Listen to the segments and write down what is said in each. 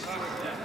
Thank you.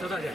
周大姐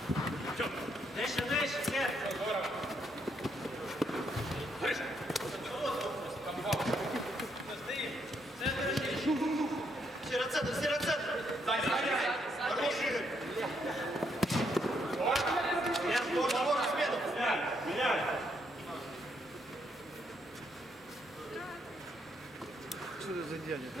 Спасибо.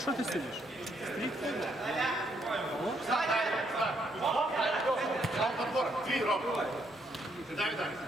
Що ти сидиш? Ти дай далі.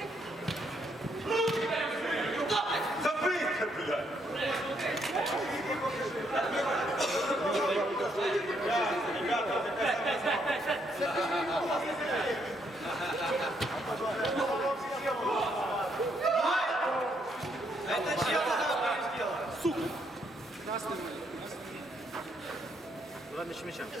Ben içimi çektim.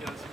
Gerçek.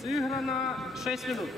Сыграно 6 минут.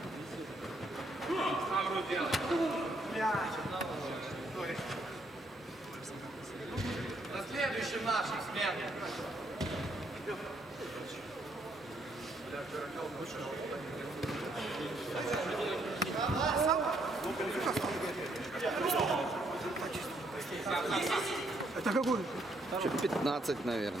15, наверное.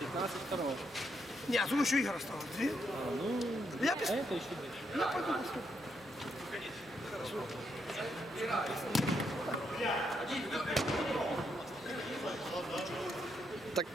15 второго. Нет, тут еще игра стала. Две. А, ну, я пис... а это еще дальше. Я пойду посмотрю. Хорошо. Так.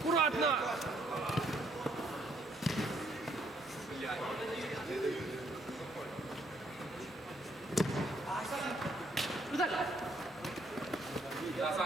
Аккуратно!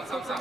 Zack, zack,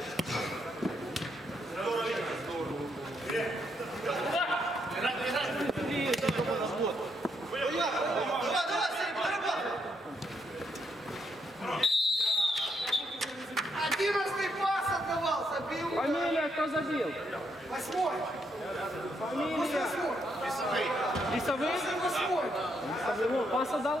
пас отдал?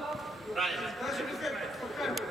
Правильно.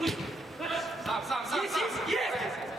Sam, sam, sam, sam. Jest, jest, jest!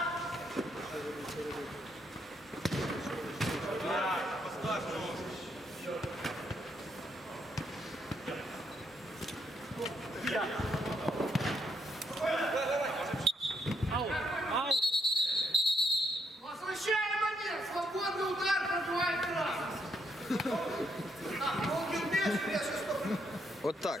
Вот так.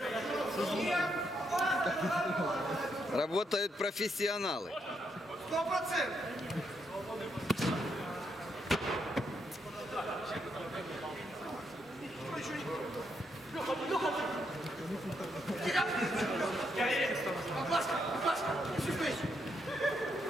Работают профессионалы. Сто процентов.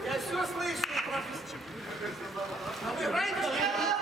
Я все слышу, профессор. А вы раньше...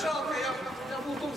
Шалка, я, я был тут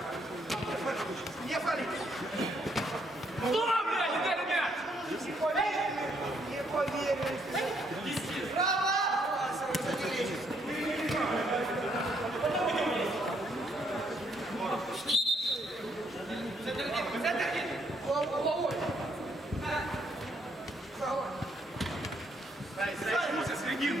Ні.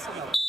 possible.